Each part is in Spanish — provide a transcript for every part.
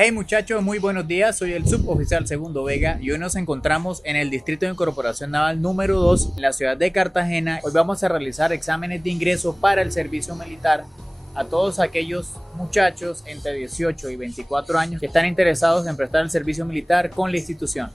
Hey muchachos, muy buenos días. Soy el suboficial Segundo Vega y hoy nos encontramos en el Distrito de Incorporación Naval número 2 en la ciudad de Cartagena. Hoy vamos a realizar exámenes de ingreso para el servicio militar a todos aquellos muchachos entre 18 y 24 años que están interesados en prestar el servicio militar con la institución.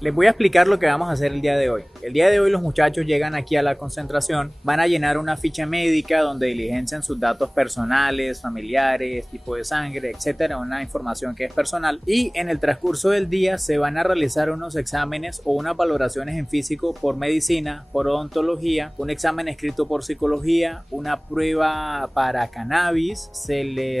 Les voy a explicar lo que vamos a hacer el día de hoy. El día de hoy los muchachos llegan aquí a la concentración, van a llenar una ficha médica donde diligencian sus datos personales, familiares, tipo de sangre, etcétera, una información que es personal. Y en el transcurso del día se van a realizar unos exámenes o unas valoraciones en físico por medicina, por odontología, un examen escrito por psicología, una prueba para cannabis, se le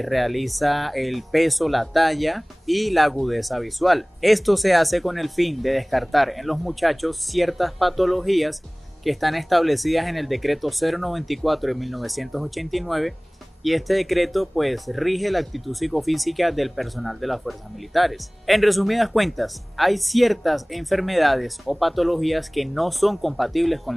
realiza el peso, la talla y la agudeza visual. Esto se hace con el fin de descartar en los muchachos ciertas patologías que están establecidas en el decreto 094 de 1989 y este decreto pues rige la actitud psicofísica del personal de las fuerzas militares. En resumidas cuentas, hay ciertas enfermedades o patologías que no son compatibles con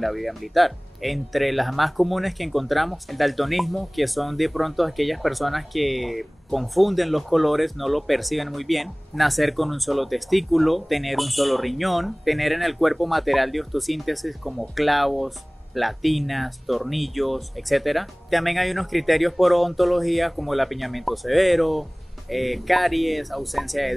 la vida militar. Entre las más comunes que encontramos, el daltonismo, que son de pronto aquellas personas que confunden los colores, no lo perciben muy bien, nacer con un solo testículo, tener un solo riñón, tener en el cuerpo material de osteosíntesis como clavos, platinas, tornillos, etc. También hay unos criterios por odontología como el apiñamiento severo, eh, caries, ausencia de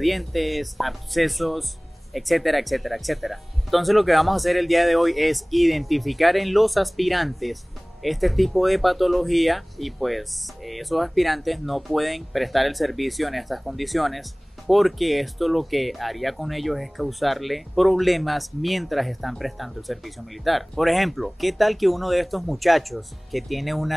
dientes, abscesos, etcétera, etcétera, etcétera. Entonces lo que vamos a hacer el día de hoy es identificar en los aspirantes este tipo de patología y pues eh, esos aspirantes no pueden prestar el servicio en estas condiciones porque esto lo que haría con ellos es causarle problemas mientras están prestando el servicio militar. Por ejemplo, ¿qué tal que uno de estos muchachos que tiene una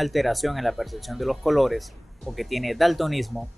alteración en la percepción de los colores o que tiene daltonismo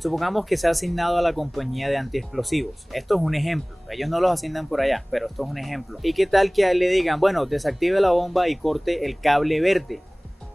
Supongamos que se ha asignado a la compañía de antiexplosivos. Esto es un ejemplo. Ellos no los asignan por allá, pero esto es un ejemplo. ¿Y qué tal que a él le digan, bueno, desactive la bomba y corte el cable verde?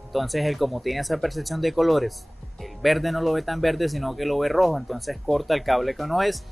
Entonces él como tiene esa percepción de colores, el verde no lo ve tan verde, sino que lo ve rojo. Entonces corta el cable que no es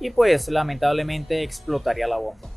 y pues lamentablemente explotaría la bomba.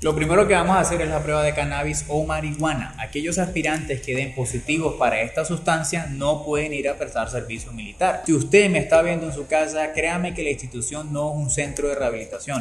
Lo primero que vamos a hacer es la prueba de cannabis o marihuana. Aquellos aspirantes que den positivos para esta sustancia no pueden ir a prestar servicio militar. Si usted me está viendo en su casa, créame que la institución no es un centro de rehabilitación.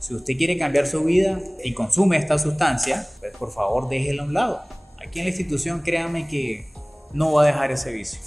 Si usted quiere cambiar su vida y consume esta sustancia, pues por favor déjela a un lado. Aquí en la institución, créame que no va a dejar ese vicio.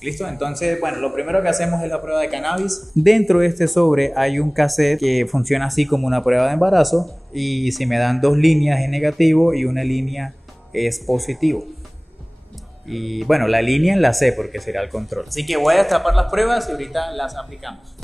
¿Listo? Entonces, bueno, lo primero que hacemos es la prueba de cannabis. Dentro de este sobre hay un cassette que funciona así como una prueba de embarazo y si me dan dos líneas es negativo y una línea es positivo. Y bueno, la línea en la C porque será el control. Así que voy a destapar las pruebas y ahorita las aplicamos.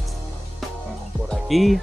Por aquí.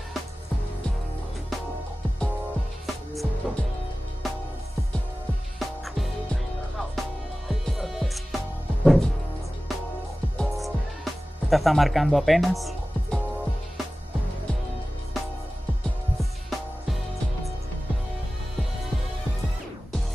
Está marcando apenas.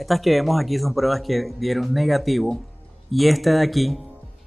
Estas que vemos aquí son pruebas que dieron negativo y esta de aquí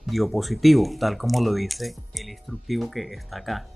dio positivo, tal como lo dice el instructivo que está acá.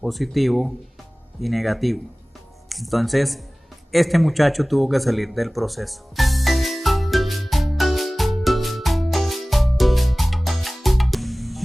Positivo y negativo. Entonces, este muchacho tuvo que salir del proceso.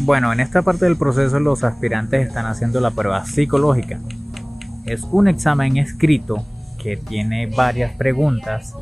Bueno, en esta parte del proceso los aspirantes están haciendo la prueba psicológica. Es un examen escrito que tiene varias preguntas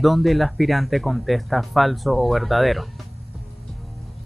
donde el aspirante contesta falso o verdadero.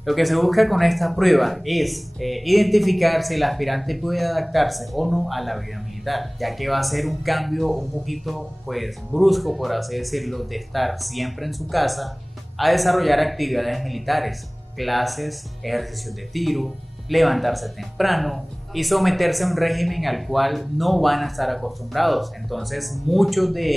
Lo que se busca con esta prueba es eh, identificar si el aspirante puede adaptarse o no a la vida militar, ya que va a ser un cambio un poquito pues brusco, por así decirlo, de estar siempre en su casa a desarrollar actividades militares clases, ejercicios de tiro, levantarse temprano y someterse a un régimen al cual no van a estar acostumbrados. Entonces muchos de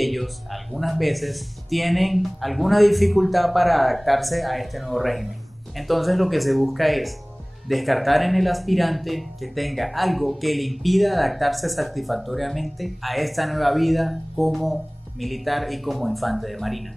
ellos algunas veces tienen alguna dificultad para adaptarse a este nuevo régimen. Entonces lo que se busca es descartar en el aspirante que tenga algo que le impida adaptarse satisfactoriamente a esta nueva vida como militar y como infante de marina.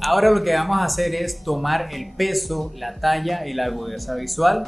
Ahora lo que vamos a hacer es tomar el peso, la talla y la agudeza visual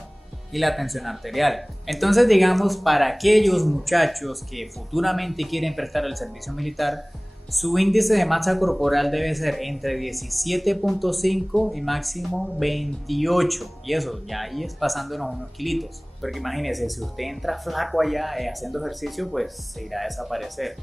y la tensión arterial. Entonces, digamos, para aquellos muchachos que futuramente quieren prestar el servicio militar, su índice de masa corporal debe ser entre 17.5 y máximo 28. Y eso ya ahí es pasándonos unos kilitos. Porque imagínense, si usted entra flaco allá eh, haciendo ejercicio, pues se irá a desaparecer.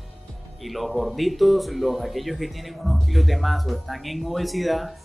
Y los gorditos, los aquellos que tienen unos kilos de más o están en obesidad,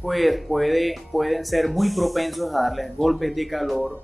pues puede, pueden ser muy propensos a darles golpes de calor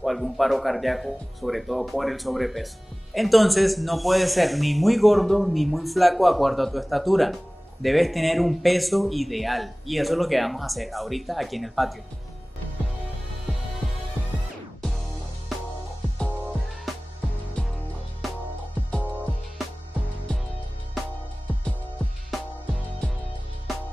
o algún paro cardíaco, sobre todo por el sobrepeso. Entonces no puedes ser ni muy gordo ni muy flaco de acuerdo a tu estatura. Debes tener un peso ideal y eso es lo que vamos a hacer ahorita aquí en el patio.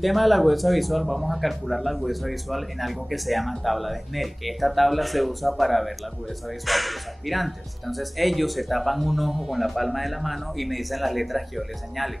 El tema de la agudeza visual vamos a calcular la agudeza visual en algo que se llama tabla de Snell, que esta tabla se usa para ver la agudeza visual de los aspirantes. Entonces ellos se tapan un ojo con la palma de la mano y me dicen las letras que yo les señale.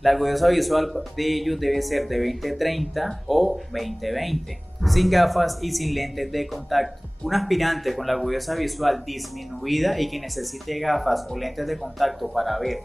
La agudeza visual de ellos debe ser de 20-30 o 20-20, sin gafas y sin lentes de contacto. Un aspirante con la agudeza visual disminuida y que necesite gafas o lentes de contacto para ver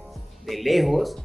de lejos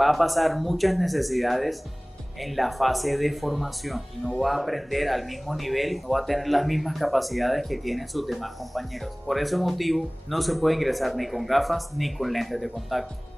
va a pasar muchas necesidades en la fase de formación y no va a aprender al mismo nivel, no va a tener las mismas capacidades que tienen sus demás compañeros. Por ese motivo no se puede ingresar ni con gafas ni con lentes de contacto.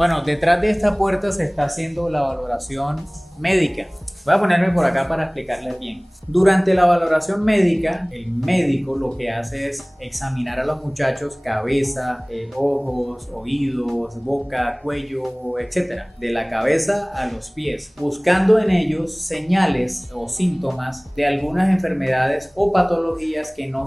Bueno, detrás de esta puerta se está haciendo la valoración médica. Voy a ponerme por acá para explicarles bien. Durante la valoración médica, el médico lo que hace es examinar a los muchachos cabeza, eh, ojos, oídos, boca, cuello, etc. De la cabeza a los pies, buscando en ellos señales o síntomas de algunas enfermedades o patologías que no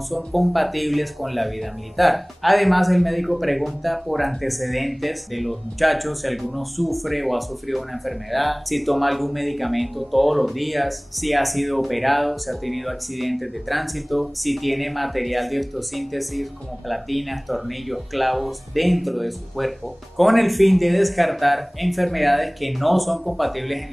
son compatibles con la vida militar. Además, el médico pregunta por antecedentes de los muchachos, si alguno sufre o ha sufrido una enfermedad, si toma algún medicamento, todo todos los días, si ha sido operado, si ha tenido accidentes de tránsito, si tiene material de osteosíntesis como platinas, tornillos, clavos dentro de su cuerpo, con el fin de descartar enfermedades que no son compatibles en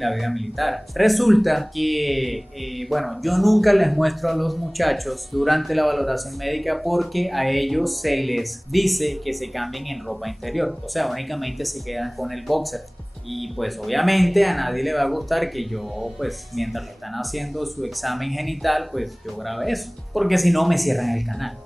la vida militar. Resulta que, eh, bueno, yo nunca les muestro a los muchachos durante la valoración médica porque a ellos se les dice que se cambien en ropa interior, o sea, únicamente se quedan con el boxer. Y pues obviamente a nadie le va a gustar que yo, pues mientras le están haciendo su examen genital, pues yo grabe eso. Porque si no me cierran el canal.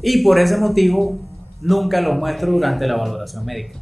Y por ese motivo nunca los muestro durante la valoración médica.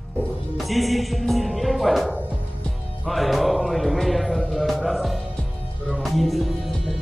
Sí, sí, sí, sí, quiero cuál. No, yo como yo me llamo la brazo, pero. ¿Y entonces qué es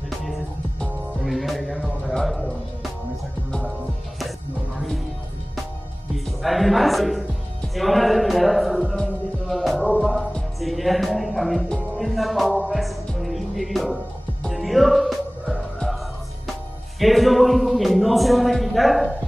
¿Qué es esto? Que me llamo operado, pero ¿Alguien más? Se van a retirar absolutamente toda la ropa, se quedan únicamente con el tapabocas y con el interior. ¿Entendido? ¿Qué es lo único que no se van a quitar?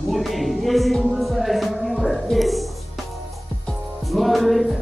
Muy bien, 10 segundos para esa maniobra. 10, 9,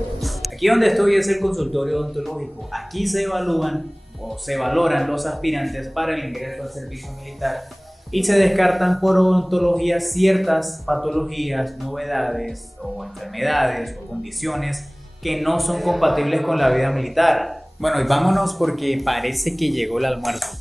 Aquí donde estoy es el consultorio odontológico. Aquí se evalúan o se valoran los aspirantes para el ingreso al servicio militar y se descartan por odontología ciertas patologías, novedades o enfermedades o condiciones que no son compatibles con la vida militar. Bueno, y vámonos porque parece que llegó el almuerzo.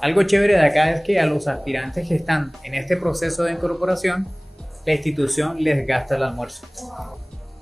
Algo chévere de acá es que a los aspirantes que están en este proceso de incorporación, la institución les gasta el almuerzo.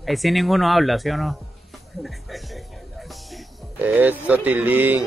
Ahí sí ninguno habla, ¿sí o no? Eso, Tilín.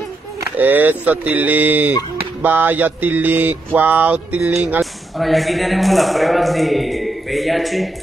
Eso, Tilín. Vaya, Tilín. Wow, Tilín. Bueno, y aquí tenemos las pruebas de VIH.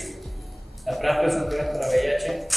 Las pruebas presuntivas para VIH.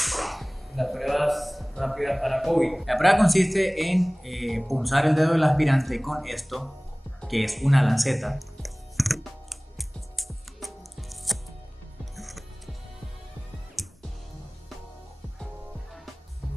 Las pruebas rápidas para COVID. La prueba consiste en eh, punzar el dedo del aspirante con esto, que es una lanceta.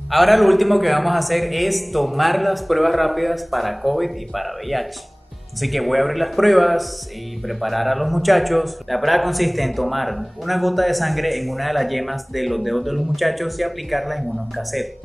Ahora lo último que vamos a hacer es tomar las pruebas rápidas para COVID y para VIH. Así que voy a abrir las pruebas y preparar a los muchachos. La prueba consiste en tomar una gota de sangre en una de las yemas de los dedos de los muchachos y aplicarla en unos cassettes.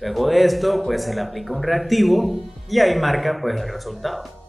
Luego de esto, pues se le aplica un reactivo y ahí marca pues el resultado.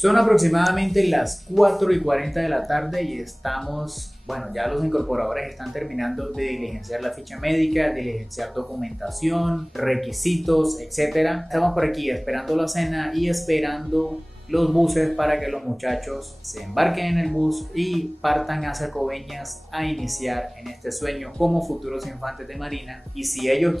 Son aproximadamente las 4 y 40 de la tarde y estamos, bueno, ya los incorporadores están terminando de diligenciar la ficha médica, diligenciar documentación, requisitos, etc. Estamos por aquí esperando la cena y esperando los buses para que los muchachos se embarquen en el bus y partan hacia Coveñas a iniciar en este sueño como futuros infantes de Marina y si ellos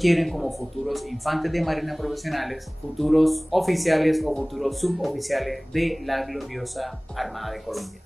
quieren como futuros infantes de Marina profesionales, futuros oficiales o futuros suboficiales de la gloriosa Armada de Colombia.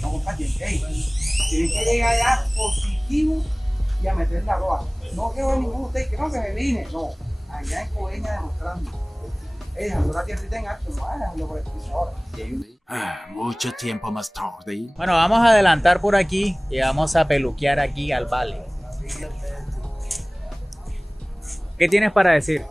No, compadre, hey, tiene que llegar allá positivo y a meter la roja. No quiero ningún usted que no se me vine, no, allá en Coveñas demostrando. Ah, mucho tiempo más tarde. Bueno, vamos a adelantar por aquí y vamos a peluquear aquí al vale. ¿Qué tienes para decir?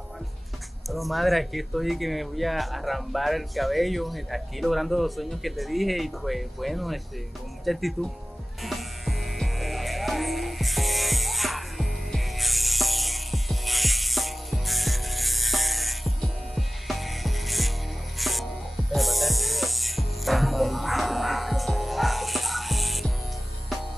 Bueno, madre, aquí estoy que me voy a arrambar el cabello, aquí logrando los sueños que te dije y pues bueno, este, con mucha actitud.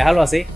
Déjalo así.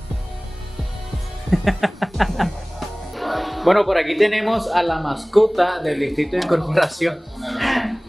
bueno, por aquí tenemos a la mascota del Distrito de Incorporación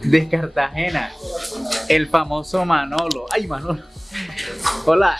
de Cartagena, el famoso Manolo. ¡Ay, Manolo! Hola.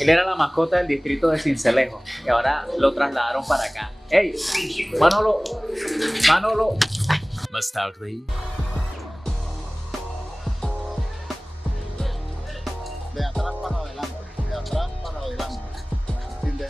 Él era la mascota del distrito de Cincelejo y ahora lo trasladaron para acá. ¡Ey! Manolo, Manolo. Más tarde. De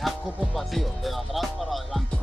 dejar cupos vacíos, de atrás para adelante.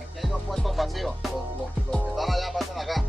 Aquí hay dos puestos vacíos. Los, los- los que están allá pasan acá.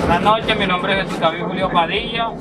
Buenas noches, mi nombre es David Julio Padilla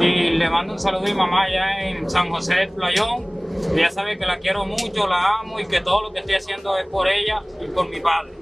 y le mando un saludo a mi mamá allá en San José del Playón. Ella sabe que la quiero mucho, la amo y que todo lo que estoy haciendo es por ella y por mi padre.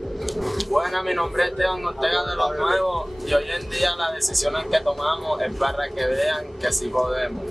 Buenas, mi nombre es Esteban Ortega de Los Nuevos y hoy en día las decisiones que tomamos es para que vean que sí podemos.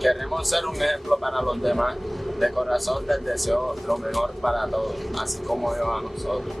Queremos ser un ejemplo para los demás. De corazón les deseo lo mejor para todos, así como yo a nosotros.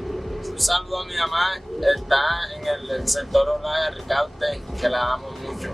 Un saludo a mi mamá, está en el, sector Olaya Ricaute, que la amo mucho.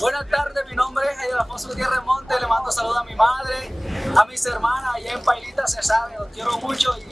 Buenas tardes, mi nombre es Edel Alfonso Gutiérrez Monte, le mando saludos a mi madre, a mis hermanas allá en Pailita, se sabe, los quiero mucho y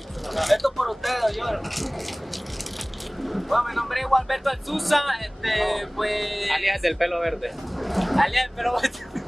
esto es por ustedes, yo. Bueno, mi nombre es Gualberto Alzuza, este, pues... Alias del pelo verde. alias del pelo verde.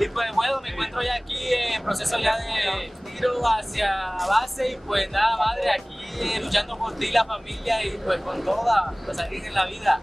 Y pues bueno, me encuentro ya aquí en proceso ya de tiro hacia base y pues nada, madre, aquí eh, luchando por ti, la familia y pues con toda, pues salir en la vida.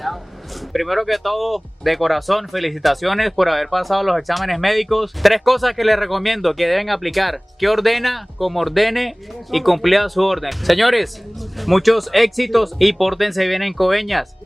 Chao. Primero que todo, de corazón, felicitaciones por haber pasado los exámenes médicos. Tres cosas que les recomiendo que deben aplicar. Que ordena, como ordene y cumplida su orden. Señores, muchos éxitos y pórtense bien en Coveñas.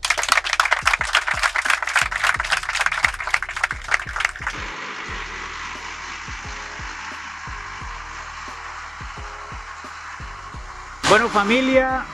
Bueno familia,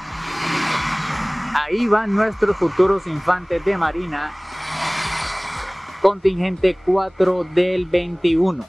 ahí van nuestros futuros infantes de Marina, contingente 4 del 21.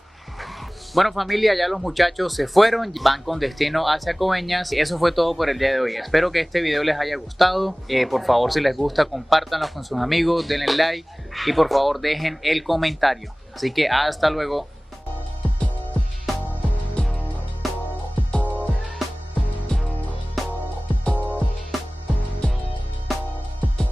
Bueno familia, ya los muchachos se fueron, van con destino hacia Coveñas. Eso fue todo por el día de hoy. Espero que este video les haya gustado. Eh, por favor, si les gusta, compártanlo con sus amigos, denle like y por favor dejen el comentario. Así que hasta luego.